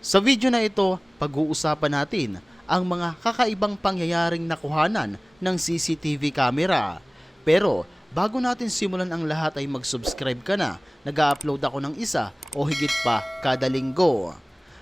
Sa video na ito, pag-uusapan natin ang mga kakaibang pangyayaring nakuhanan ng CCTV camera. Pero bago natin simulan ang lahat ay mag-subscribe ka na. Nag-upload ako ng isa o higit pa kada linggo.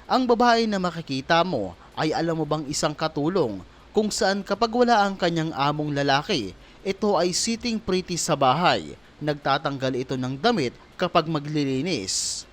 Ang babae na makikita mo ay alam mo bang isang katulong kung saan kapag wala ang kanyang among lalaki, ito ay sitting pretty sa bahay. Nagtatanggal ito ng damit kapag maglilinis.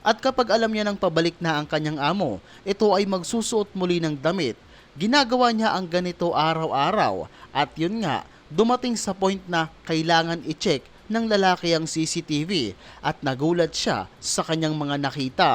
At kapag alam niya ng pabalik na ang kanyang amo, ito ay magsusuot muli ng damit. Ginagawa niya ang ganito araw-araw at yun nga, dumating sa point na kailangan i-check ng lalaki ang CCTV at nagulat siya sa kanyang mga nakita.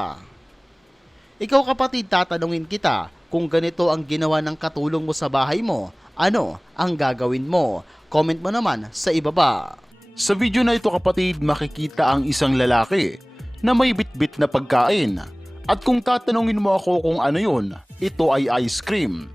Ikaw kapatid, tatanungin kita, kung ganito ang ginawa ng katulong mo sa bahay mo, ano ang gagawin mo? Comment mo naman sa ibaba. Sa video na ito kapatid makikita ang isang lalaki na may bitbit na pagkain. At kung tatanungin mo ako kung ano yun, ito ay ice cream.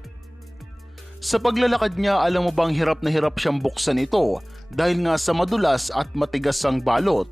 Sa paglalakad niya alam mo bang hirap na hirap siyang buksan ito dahil nga sa madulas at matigas ang balot.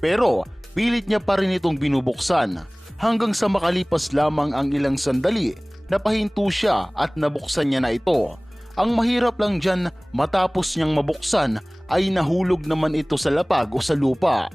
Pero pilit niya pa rin itong binubuksan hanggang sa makalipas lamang ang ilang sandali napahinto siya at nabuksan niya na ito. Ang mahirap lang dyan matapos niyang mabuksan ay nahulog naman ito sa lapag o sa lupa.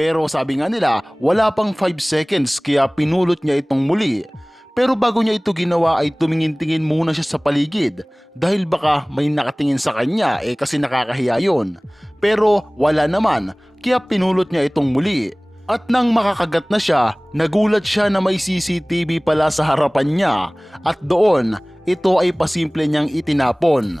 Pero sabi nga nila wala pang 5 seconds kaya pinulot niya itong muli. Pero bago niya ito ginawa ay tumingin-tingin muna siya sa paligid dahil baka may nakatingin sa kanya eh kasi nakakahiya yun. Pero wala naman kaya pinulot niya itong muli. At nang makakagat na siya, nagulat siya na may CCTV pala sa harapan niya at doon ito ay pasimple niyang itinapon.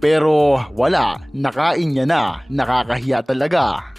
Pero wala, nakain niya na, nakakahiya talaga.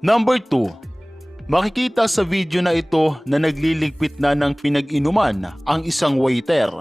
Number 2. Makikita sa video na ito na nagliligpit na ng pinag-inuman ang isang waiter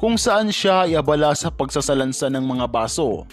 kung saan siya ay abala sa pagsasalansa ng mga baso.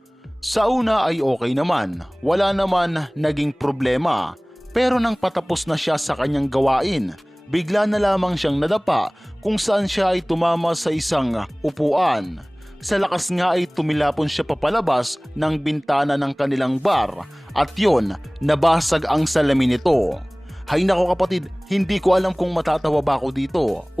Sa una ay okay naman, wala naman naging problema. Pero nang patapos na siya sa kanyang gawain, bigla na lamang siyang nadapa kung saan siya ay tumama sa isang upuan. Sa lakas nga ay tumilapon siya papalabas ng bintana ng kanilang bar at yon nabasag ang salamin nito. Hay nako kapatid, hindi ko alam kung matatawa ba ako dito o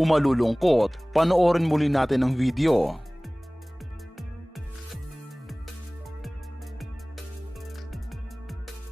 malulungkot. Panoorin muli natin ang video.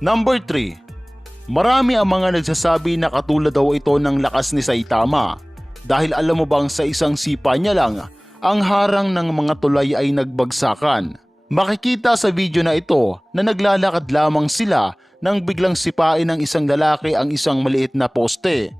Number 3. Marami ang mga nagsasabi na katulad daw ito ng lakas ni Saitama dahil alam mo bang sa isang sipa niya lang ang harang ng mga tulay ay nagbagsakan. Makikita sa video na ito na naglalakad lamang sila nang biglang sipain ng isang lalaki ang isang maliit na poste.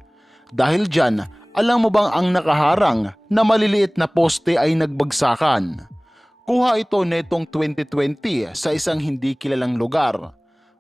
Dahil dyan, alam mo bang ang nakaharang na maliliit na poste ay nagbagsakan? Kuha ito netong 2020 sa isang hindi kilalang lugar.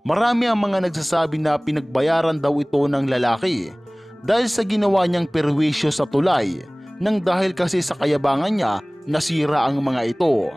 Marami ang mga nagsasabi na pinagbayaran daw ito ng lalaki dahil sa ginawa niyang perwisyo sa tulay nang dahil kasi sa kayabangan niya nasira ang mga ito.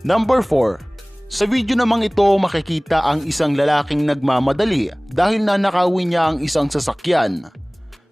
Number 4. Sa video namang ito makikita ang isang lalaking nagmamadali dahil nanakawin niya ang isang sasakyan.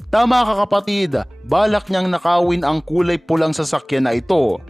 Tama ka kapatid, balak niyang nakawin ang kulay pulang sasakyan na ito.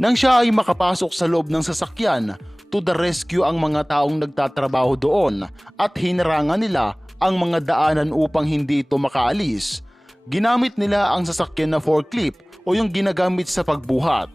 Nang siya ay makapasok sa loob ng sasakyan, to the rescue ang mga taong nagtatrabaho doon at hinarangan nila ang mga daanan upang hindi ito makaalis. Ginamit nila ang sasakyan na forklift o yung ginagamit sa pagbuhat.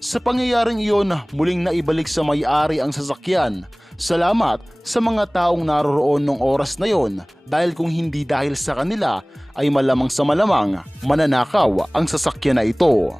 Sa pangyayaring iyon, muling naibalik sa may-ari ang sasakyan. Salamat sa mga taong naroroon nung oras na yon dahil kung hindi dahil sa kanila ay malamang sa malamang mananakaw ang sasakyan na ito.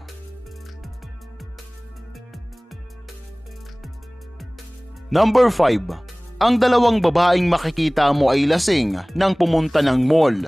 Number 5. Ang dalawang babaeng makikita mo ay lasing nang pumunta ng mall.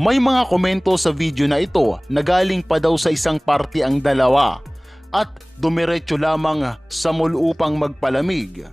May mga komento sa video na ito na galing pa daw sa isang party ang dalawa at dumiretso lamang sa mall upang magpalamig.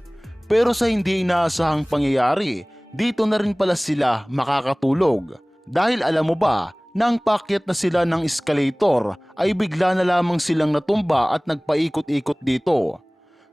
Pero sa hindi inaasahang pangyayari, dito na rin pala sila makakatulog. Dahil alam mo ba, nang pakyat na sila ng escalator ay bigla na lamang silang natumba at nagpaikot-ikot dito.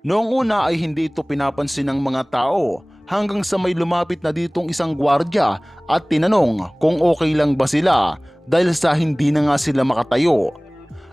Noong una ay hindi ito pinapansin ng mga tao hanggang sa may lumapit na ditong isang gwardya at tinanong kung okay lang ba sila dahil sa hindi na nga sila makatayo.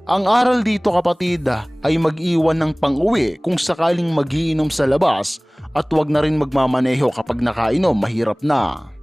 Ang aral dito kapatid ay mag-iwan ng pang-uwi kung sakaling magiinom sa labas at wag na rin magmamaneho kapag nakainom mahirap na.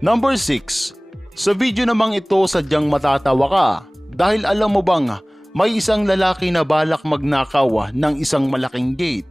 Number 6. Sa video namang ito sadyang matatawa ka dahil alam mo bang may isang lalaki na balak magnakaw ng isang malaking gate.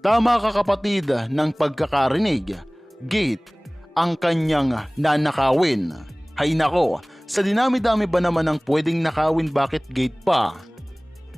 Tama ka kapatid ng pagkakarinig. Gate ang kanyang nanakawin. Hay nako, sa dinami-dami ba naman ang pwedeng nakawin bakit gate pa?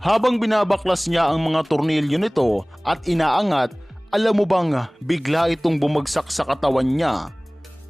Habang binabaklas niya ang mga tornilyo nito at inaangat, alam mo bang bigla itong bumagsak sa katawan niya?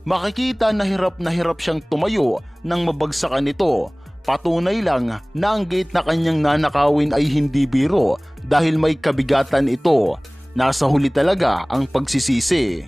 Makikita na hirap na hirap siyang tumayo nang mabagsakan nito. Patunay lang na ang gate na kanyang nanakawin ay hindi biro dahil may kabigatan ito. Nasa huli talaga ang pagsisisi.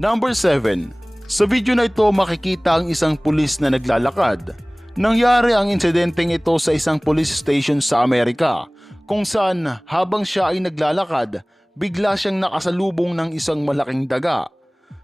Number 7. Sa video na ito makikita ang isang pulis na naglalakad. Nangyari ang insidenteng ito sa isang police station sa Amerika kung saan habang siya ay naglalakad, bigla siyang nakasalubong ng isang malaking daga.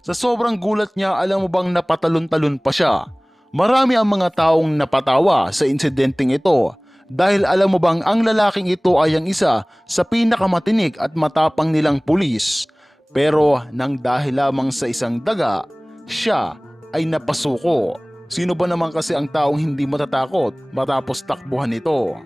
Sa sobrang gulat niya alam mo bang napatalon-talon pa siya. Marami ang mga taong napatawa sa insidenteng ito dahil alam mo bang ang lalaking ito ay ang isa sa pinakamatinik at matapang nilang pulis. Pero nang dahil lamang sa isang daga, siya ay napasuko. Sino ba naman kasi ang taong hindi matatakot matapos takbuhan ito?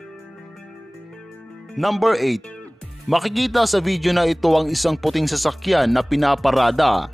Number 8. Makikita sa video na ito ang isang puting sasakyan na pinaparada.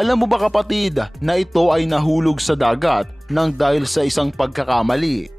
Alam mo ba kapatid na ito ay nahulog sa dagat nang dahil sa isang pagkakamali?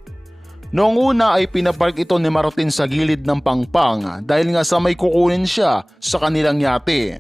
Noong una ay pinapark ito ni Martin sa gilid ng pangpang dahil nga sa may kukunin siya sa kanilang yate.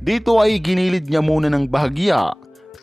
Dito ay ginilid niya muna ng bahagya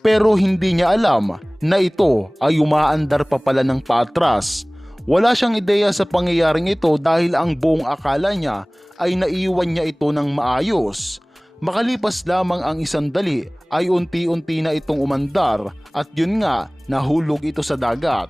pero hindi niya alam na ito ay umaandar pa pala ng paatras. Wala siyang ideya sa pangyayaring ito dahil ang buong akala niya ay naiwan niya ito ng maayos. Makalipas lamang ang isang dali ay unti-unti na itong umandar at yun nga nahulog ito sa dagat.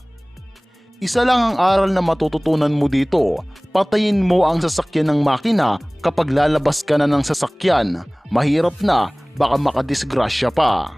Isa lang ang aral na matututunan mo dito, patayin mo ang sasakyan ng makina kapag lalabas ka na ng sasakyan. Mahirap na, baka makadisgrasya pa.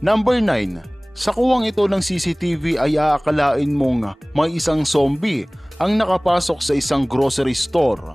Number 9. Sa kuwang ito ng CCTV ay aakalain mong may isang zombie ang nakapasok sa isang grocery store.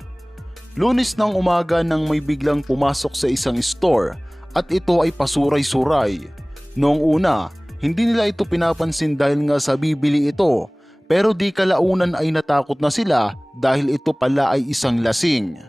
Lunes ng umaga nang may biglang pumasok sa isang store at ito ay pasuray-suray. Noong una, hindi nila ito pinapansin dahil nga sa bibili ito pero di kalaunan ay natakot na sila dahil ito pala ay isang lasing.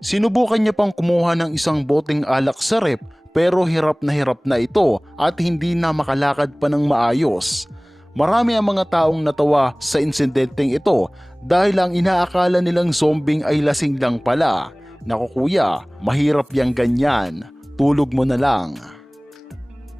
Sinubukan niya pang kumuha ng isang boteng alak sa rep pero hirap na hirap na ito at hindi na makalakad pa ng maayos. Marami ang mga taong natawa sa insidenteng ito dahil ang inaakala nilang zombing ay lasing lang pala. Naku kuya, mahirap yang ganyan. Tulog mo na lang.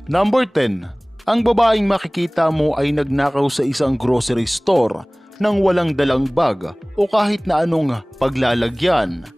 Number 10. Ang babaeng makikita mo ay nagnakaw sa isang grocery store nang walang dalang bag o kahit na anong paglalagyan.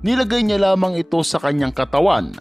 Nilagay niya lamang ito sa kanyang katawan.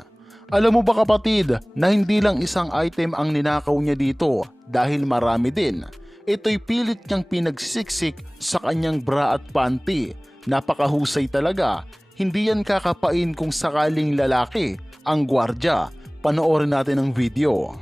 Alam mo ba kapatid na hindi lang isang item ang ninakaw niya dito dahil marami din. Ito'y pilit niyang pinagsisiksik sa kanyang bra at panty. Napakahusay talaga. Hindi yan kakapain kung sakaling lalaki ang gwardya. Panoorin natin ang video.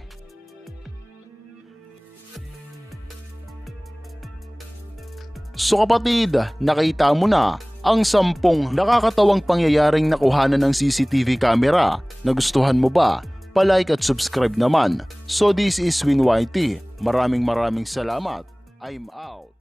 So kapatid, nakita mo na ang sampung nakakatawang pangyayaring nakuhanan ng CCTV camera. Nagustuhan mo ba? Palike at subscribe naman. So this is WinYT. Maraming maraming salamat. I'm out.